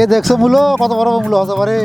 এ দেখছ মূলো কত বড় মূল্য হতে পারে?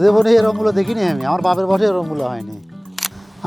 জীবনে এরকম মূল্য দেখিনি আমি আমার বাপের বসে এরকম মূল্য হয়নি।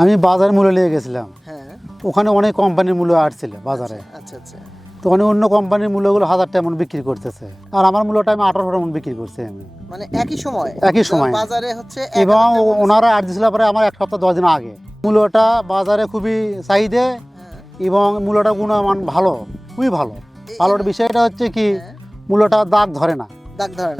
আমি বাজার মূল্য নিয়ে গেছিলাম। হ্যাঁ। ওখানে অনেক কোম্পানির মূল্য আসছিল বাজারে। আচ্ছা আচ্ছা তো অনেক অন্য কোম্পানির মূল্যগুলো হাজার টাকা মন বিক্রি করতেছে। আর আমার মূল্যটা আমি আঠারোশো মন বিক্রি করছি আমি। মানে একই সময়? একই সময়। বাজারে হচ্ছে এবং ওনারা আট দিয়েছিল পরে আমার এক সপ্তাহ দশ দিন আগে। মূল্যটা বাজারে খুবই চাহিদা হ্যাঁ, এবং মূল্যটা গুণমান ভালো খুবই ভালো। ভালোর বিষয়টা হচ্ছে কি হ্যাঁ, মূল্যটা দাগ ধরে না। দাগ ধরে না।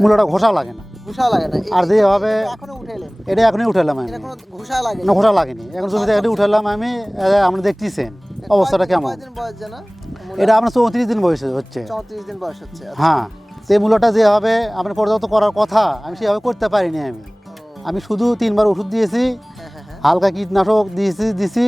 মূল্যটা ঘষা লাগে না। ঘুষা লাগে না। আর যেভাবে এখনও উঠাইলেন এটা এখনই উঠালাম আমি। কোনো লাগে না ঘষা লাগেনি। এখন জমিতে এটা উঠালাম আমি আপনি দেখতেছেন অবস্থাটা কেমন। কয়দিন বয়স জানা এটা আপনার চৌত্রিশ দিন বয়স হচ্ছে। চৌত্রিশ দিন বয়স হচ্ছে আচ্ছা। হ্যাঁ সেই মূল্যটা যেভাবে আপনি পর্যাপ্ত করার কথা আমি সেভাবে করতে পারিনি আমি। আমি শুধু তিনবার ওষুধ দিয়েছি হ্যাঁ হ্যাঁ হ্যাঁ। হালকা কীটনাশক দিয়েছি দিছি।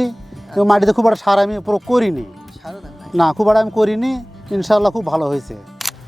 এবং মাটিতে খুব একটা সার আমি প্রয়োগ করিনি। না খুব একটা আমি করিনি। ইনশাল্লাহ খুব ভালো হয়েছে।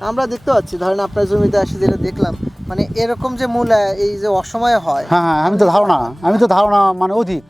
আমরা দেখতে পাচ্ছি ধরেন আপনার জমিতে আসি যেটা দেখলাম মানে এরকম যে মূলা এই যে অসময়ে হয় হ্যাঁ হ্যাঁ আমি তো ধারণা আমি তো ধারণা মানে অধিক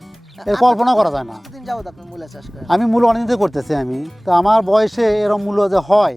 এর কল্পনা করা যায় না। কতদিন যাবত আপনি মূলা চাষ করেন? আমি মূল্য অনেকদিন করতেছি আমি তো আমার বয়সে এরকম মূল্য যে হয়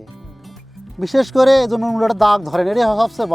বিশেষ করে এই জন্য মূল্যটা দাগ ধরেন এটা সবচেয়ে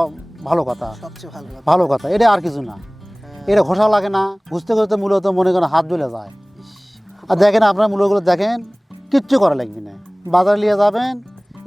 ভালো কথা। সবচেয়ে ভালো কথা। ভালো কথা এটা আর কিছু না। হ্যাঁ, এটা ঘষা লাগে না ঘুষতে ঘুষতে মূলত মনে করেন হাত জ্বলে যায়। আর দেখেন আপনার মূল্যগুলো দেখেন কিচ্ছু করা লাগবে না। বাজারে নিয়ে যাবেন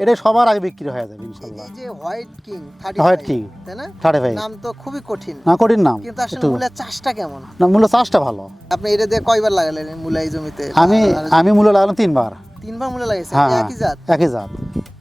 এটা সবার আগে বিক্রি হয়ে যাবে ইনশাল্লাহ এই যে হোয়াইট কিং হোয়াইট কিং তাই না? থার্টি ফাইভ নাম তো খুবই কঠিন। না কঠিন নাম কিন্তু আসলে মূলার চাষটা কেমন? না মূল্য চাষটা ভালো। আপনি এটা দিয়ে কয়বার লাগালেন মূলা এই জমিতে? আমি আমি মূল্য লাগালাম তিনবার। তিনবার মূলা লাগাইছেন? হ্যাঁ একই জাত? একই জাত।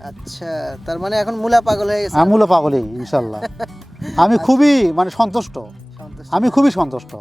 আচ্ছা তার মানে এখন মূলা পাগল হয়ে গেছে। আমি মূল্য পাগলই ইনশাল্লাহ আমি খুবই মানে সন্তুষ্ট। সন্তুষ্ট। আমি খুবই সন্তুষ্ট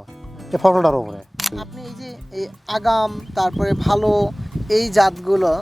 এই ফটোটার উপরে। আপনি এই যে এই আগাম তারপরে ভালো এই জাতগুলো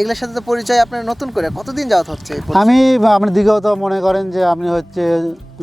এগুলোর সাথে তো পরিচয় আপনার নতুন করে কতদিন যাওয়া হচ্ছে আমি আপনি দিঘত মনে করেন যে আপনি হচ্ছে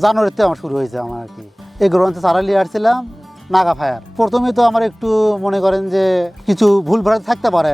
জানুয়ারিতে আমার শুরু হয়েছে আমার আর কি। এই গ্রন্থে নিয়ে আসছিলাম নাগা ফায়ার। প্রথমে তো আমার একটু মনে করেন যে কিছু ভুল ভ্রাট থাকতে পারে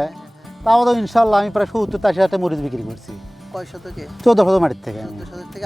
তাও তো ইনশাল্লাহ আমি প্রায় সত্তর আশি হাজার মরিচ বিক্রি করছি। কয় শতকে? চোদ্দ শত মাটির থেকে।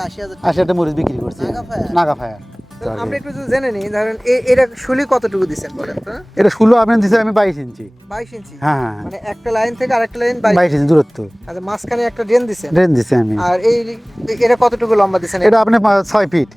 আশি হাজার আশি হাজার মরিচ বিক্রি করছি। নাগা ফায়ার? আমরা একটু জেনে নিই ধরেন এ- এটা শুলি কতটুকু বলেন তো? এটা আপনি আমি ইঞ্চি। বাইশ ইঞ্চি? হ্যাঁ হ্যাঁ মানে একটা লাইন থেকে আরেকটা লাইন ইঞ্চি দূরত্ব। আচ্ছা মাঝখানে একটা ড্রেন ড্রেন আমি। আর এই এটা কতটুকু লম্বা এটা আপনি ফিট।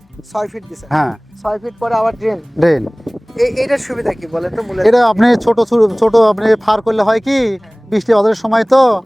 ফিট হ্যাঁ। ফিট পরে আবার ড্রেন। ড্রেন। এই এইটার সুবিধা কি বলেন তো এটা আপনি ছোট ছোট- আপনি ফার করলে হয় কি বৃষ্টি বাদলের সময় তো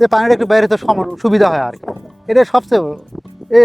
যে পানিটা একটু বাইরে তো সুবিধা হয় আর কি। এটা সবচেয়ে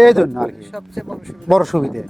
এই জন্য আর কি। সবচেয়ে বড় সুবিধে।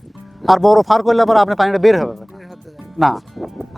আর বড় ফার করলে আবার আপনি পানিটা বের হবে না।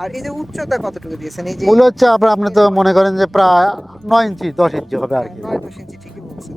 আর এই যে উচ্চতা কতটুকু দিয়েছেন? এই যে মূল হচ্ছে আপনার আপনি তো মনে করেন যে প্রায় নয় ইঞ্চি দশ ইঞ্চি হবে আর কি। নয় দশ ইঞ্চি ঠিকই বলছেন।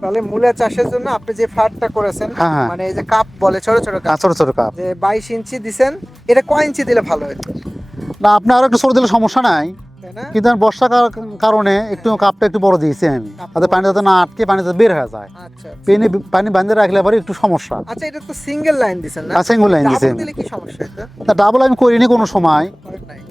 তাহলে মূলা চাষের জন্য আপনি যে ফাটটা করেছেন হ্যাঁ, হ্যাঁ। মানে এই যে কাপ বলে ছোট ছোট কাপ। হ্যাঁ, ছোট ছোট কাপ। যে বাইশ ইঞ্চি দিছেন এটা কয় ইঞ্চি দিলে ভালো হতো না আপনি আরও একটু ছোট দিলে সমস্যা নাই। কিন্তু বর্ষাকার কারণে একটু কাপটা একটু বড় দিয়েছি আমি। যাতে পানি যাতে না আটকে পানি যাতে বের হয়ে যায়। আচ্ছা পানি পানি বাঁধে রাখলে পরে একটু সমস্যা। আচ্ছা এটা তো সিঙ্গেল লাইন দিছেন না? দিছেন। সমস্যা হতো তা ডাবল আমি করিনি কোনো সময়।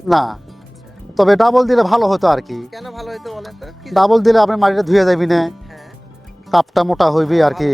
না। তবে ডাবল দিলে ভালো হতো আর কি। কেন ভালো হতো বলেন তো? ডাবল দিলে আপনি মাটিটা ধুয়ে যাবি না। হ্যাঁ। কাপটা মোটা হইবি আর কি।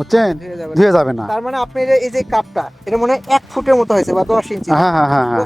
বুঝছেন? ধুয়ে যাবে না। তার মানে আপনি এই যে- কাপটা এটা মনে হয় এক ফুটের মতো হয়েছে বা দশ ইঞ্চি। হ্যাঁ হ্যাঁ হ্যাঁ হ্যাঁ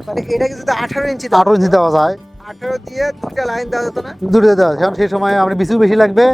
তাহলে এটাকে যদি আঠারো ইঞ্চি আঠারো ইঞ্চি দেওয়া যায়। আঠারো দিয়ে দুটা লাইন দেওয়া যেত না? দুটো দেওয়া কারণ সেই সময় আপনি বিচু বেশি লাগবে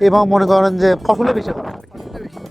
এবং মনে করেন যে ফসলও বেশি হবে।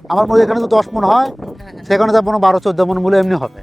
আমার মনে এখানে তো দশ মন হয় হ্যাঁ। সেখানে তো আপনার বারো চোদ্দ মন মূলে এমনি হবে।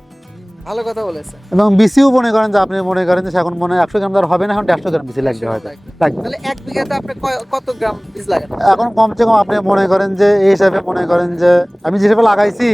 ভালো কথা বলেছেন। এবং বিসিও মনে করেন যে আপনি মনে করেন যে এখন মনে হয় একশো গ্রাম ধর হবে না এখন দেড়শো গ্রাম বেশি লাগবে হয়তো। তাহলে এক বিঘাতে আপনি কত গ্রাম বীজ লাগান? এখন কমসে কম আপনি মনে করেন যে এই হিসাবে মনে করেন যে আমি যে হিসাবে লাগাইছি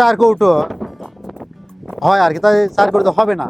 চার কৌটো হয় আর কি তাই চার কৌটো হবে না।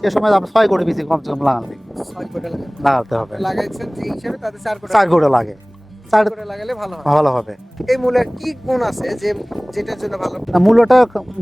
সে সময় আপনি ছয় কোটি বেশি কমসে কম লাগান লাগাতে হবে। লাগাইছেন যে হিসাবে তাদের চার কোটা চার কৌটো লাগে। চার লাগালে ভালো ভালো হবে। এই মূলের কি গুণ আছে যে যেটার জন্য ভালো?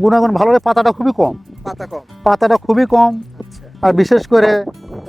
গুণাগুণ ভালো পাতাটা খুবই কম। পাতা কম। পাতাটা খুবই কম। আচ্ছা। আর বিশেষ করে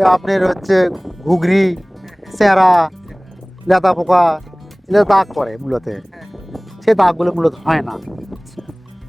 আপনার হচ্ছে ঘুগরি চেঁড়া লেদা পোকা এগুলো দাগ করে মূলতে। হ্যাঁ। সেই দাগগুলো মূলত হয় না।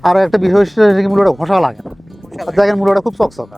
আর একটা বিষয় মূলটা ঘষা লাগে না। দেখেন মূলটা খুব চকচকা।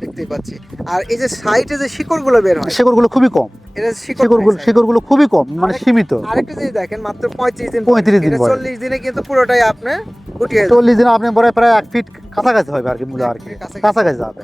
দেখতেই পাচ্ছি। আর এই যে সাইডে যে শিকড়গুলো বের হয় শেকড়গুলো খুবই কম। এটা শিকড় শেকড়গুলো শেকড়গুলো খুবই কম মানে সীমিত। আরেকটা জিনিস দেখেন মাত্র পঁয়ত্রিশ দিন 35 দিন বয়স। চল্লিশ দিনে কিন্তু পুরোটাই আপনি গুটিয়ে যাবে। চল্লিশ দিন আপনি পরে প্রায় এক ফিট কাছাকাছি হবে আর কি মূল আর কি। কাছাকাছি। যাবে।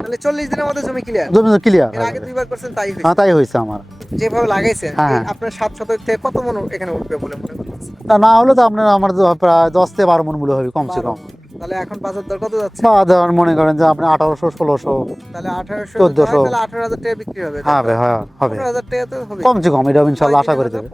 তাহলে চল্লিশ দিনের মধ্যে জমি ক্লিয়ার জমি ক্লিয়ার এর আগে দুইবার করছেন তাই হয়েছে। হ্যাঁ তাই হয়েছে আমার। যেভাবে লাগাইছেন হ্যাঁ। আপনার সাত শতক থেকে কত মন এখানে উঠবে বলে মনে করতেছেন? না হলে তো আপনার আমার প্রায় দশ থেকে বারো মন মূল্য হবে কমসে কম। তাহলে এখন বাজার দর কত যাচ্ছে? বা ধরেন মনে করেন যে আপনি আঠারোশো ষোলোশো তাহলে আঠারোশো 1400 তাহলে আঠারো হাজার টাকা বিক্রি হবে হবে হ্যাঁ হবে। হাজার টাকা তো হবে। কমসে কম এটা ইনশাল্লাহ আশা করে দেবে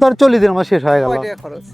ধর চল্লিশ দিন আমার শেষ হয়ে গেল। খরচ?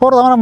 খরচ আমার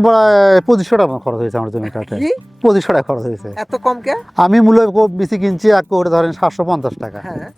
পঁচিশশো টাকা খরচ হয়েছে আমার জমিটাতে পঁচিশশো টাকা খরচ হয়েছে। এত কম কে? আমি মূল্য বেশি কিনছি এক করে ধরেন সাতশো পঞ্চাশ টাকা। হ্যাঁ।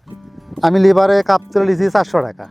আমি লিভারে কাপ তুলে লিছি চারশো টাকা।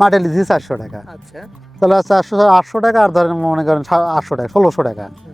মাঠে লিছি চারশো টাকা। আচ্ছা। তাহলে চারশো আটশো টাকা আর ধরেন মনে করেন আটশো টাকা ষোলোশো টাকা। হুম,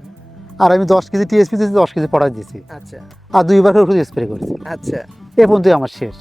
আর আমি দশ কেজি টিএসপি দিয়েছি দশ কেজি পটাশ দিয়েছি। আচ্ছা। আর দুইবার করে ওষুধ স্প্রে করেছি। আচ্ছা। এ পর্যন্ত আমার শেষ।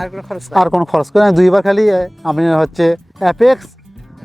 আর কোনো খরচ আর কোনো খরচ করে আমি দুইবার খালি আমি হচ্ছে অ্যাপেক্স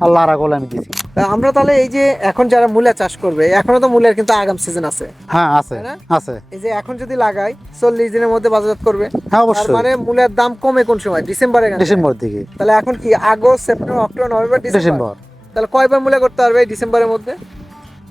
আর লারাগোল আমি দিয়েছি। আমরা তাহলে এই যে এখন যারা মূলা চাষ করবে এখনও তো মূলের কিন্তু আগাম সিজন আছে। হ্যাঁ আছে আছে। এই যে এখন যদি লাগাই চল্লিশ দিনের মধ্যে বাজারজাত করবে। হ্যাঁ অবশ্যই। মানে মূলের দাম কমে কোন সময়? ডিসেম্বরে? ডিসেম্বর দিকে। তাহলে এখন কি August September October November December? তাহলে কয়বার মূলা করতে পারবে ডিসেম্বরের মধ্যে?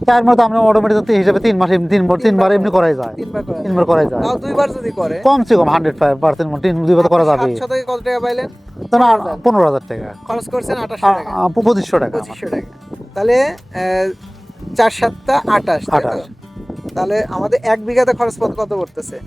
তার মধ্যে আমরা অটোমেটিক হিসাবে তিন মাস তিনবার তিনবার এমনি করাই যায়। তিনবার করা করাই যায়। দুইবার যদি করে? কমসে কম হান্ড্রেড ফাইভ পার্সেন্ট তিন দুইবার করা যাবে কত টাকা পাইলেন? পনেরো হাজার টাকা। খরচ করছেন আঠাশশো টাকা। পঁচিশশো টাকা। পঁচিশশো টাকা। তাহলে চার সাতটা আঠাশ? আঠাশ। তাহলে আমাদের এক বিঘাতে খরচ কত কত পড়তেছে?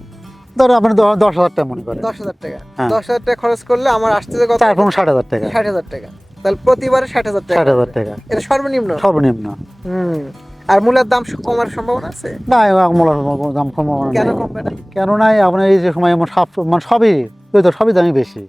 ধরো আপনি দশ হাজার টাকা মনে করেন। দশ হাজার টাকা। হ্যাঁ। দশ হাজার টাকা খরচ করলে আমার আসতেছে কত? চার পনেরো ষাট হাজার টাকা। ষাট হাজার টাকা। তাহলে প্রতিবারে ষাট হাজার টাকা। ষাট হাজার টাকা। এটা সর্বনিম্ন? সর্বনিম্ন। হুম। আর মূলের দাম কমার সম্ভাবনা আছে? না মোলার দাম কম কেন কমবে না? কেন নাই আপনার এই যে সময় আমার সব মানে সবই ওই তো সবই দামই বেশি।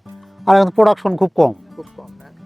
আর এখন প্রোডাকশন খুব কম।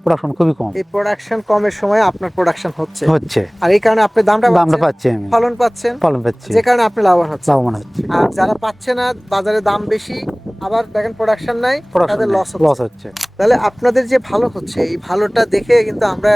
প্রোডাকশন খুবই কম। এই প্রোডাকশন কমের সময় আপনার প্রোডাকশন হচ্ছে। হচ্ছে। আর এই কারণে আপনি দামটা দামটা পাচ্ছেন, ফলন পাচ্ছেন। ফলন পাচ্ছি। যে কারণে আপনি লাভবান হচ্ছে লাভবান হচ্ছে। আর যারা পাচ্ছে না বাজারে দাম বেশি আবার দেখেন প্রোডাকশন নাই তাদের লস লস হচ্ছে। তাহলে আপনাদের যে ভালো হচ্ছে এই ভালোটা দেখে কিন্তু আমরা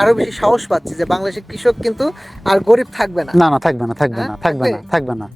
আরও বেশি সাহস পাচ্ছি যে বাংলাদেশের কৃষক কিন্তু আর গরিব থাকবে না। না না থাকবে না থাকবে হ্যাঁ, না থাকবে? না। থাকবে? না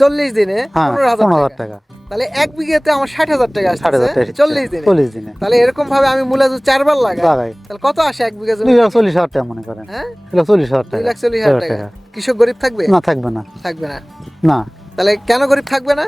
চল্লিশ দিনে হ্যাঁ পনেরো হাজার টাকা। তাহলে এক বিঘাতে আমার ষাট হাজার টাকা আসছে চল্লিশ দিনে। চল্লিশ দিনে। তাহলে এরকম ভাবে আমি মূলা যদি চারবার লাগাই তাহলে কত আসে এক বিঘা জমি দুই লাখ চল্লিশ হাজার টাকা মনে করেন। হ্যাঁ? দুই চল্লিশ হাজার দুই টাকা লাখ চল্লিশ হাজার টাকা। কৃষক গরিব থাকবে? না থাকবে না। থাকবে না। না। তাহলে কেন গরিব থাকবে না?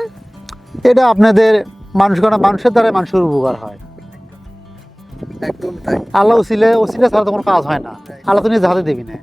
এটা আপনাদের মানুষ মানুষের দ্বারা মানুষের উপকার হয়। একদম তাই। আল্লাহ ওসিলে ওসিলে ছাড়া তো কোনো কাজ হয় না। আল্লাহ তো নিজে হাতে দিবি না।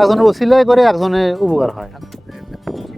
একজনের ওসিলাই করে একজনের উপকার হয়।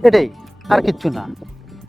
এটাই আর কিচ্ছু না।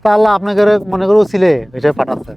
তা আল্লাহ আপনাকে মনে করে ওসিলে এটা পাঠাচ্ছে।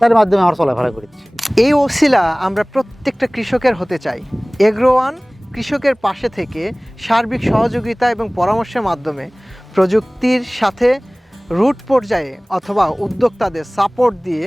তার মাধ্যমে আমরা চলাফেরা করছি। এই ওসিলা আমরা প্রত্যেকটা কৃষকের হতে চাই। এগ্রোয়ান কৃষকের পাশে থেকে সার্বিক সহযোগিতা এবং পরামর্শের মাধ্যমে প্রযুক্তির সাথে রুট পর্যায়ে অথবা উদ্যোক্তাদের সাপোর্ট দিয়ে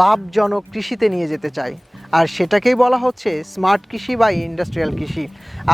লাভজনক কৃষিতে নিয়ে যেতে চাই। আর সেটাকেই বলা হচ্ছে স্মার্ট কৃষি বা ইন্ডাস্ট্রিয়াল কৃষি।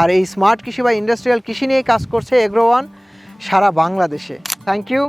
আর এই স্মার্ট কৃষি বা ইন্ডাস্ট্রিয়াল কৃষি নিয়ে কাজ করছে এগ্রোয়ান সারা বাংলাদেশে। থ্যাংক ইউ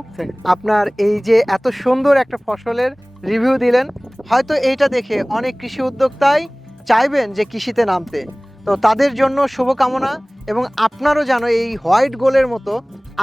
আপনার এই যে এত সুন্দর একটা ফসলের রিভিউ দিলেন হয়তো এইটা দেখে অনেক কৃষি উদ্যোক্তাই চাইবেন যে কৃষিতে নামতে। তো তাদের জন্য শুভকামনা এবং আপনারও যেন এই হোয়াইট গোলের মতো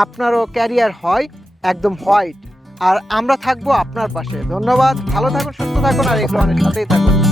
আপনারও ক্যারিয়ার হয় একদম হোয়াইট। আর আমরা থাকব আপনার পাশে। ধন্যবাদ। ভালো থাকুন সুস্থ থাকুন আর এগুলো সাথেই থাকুন।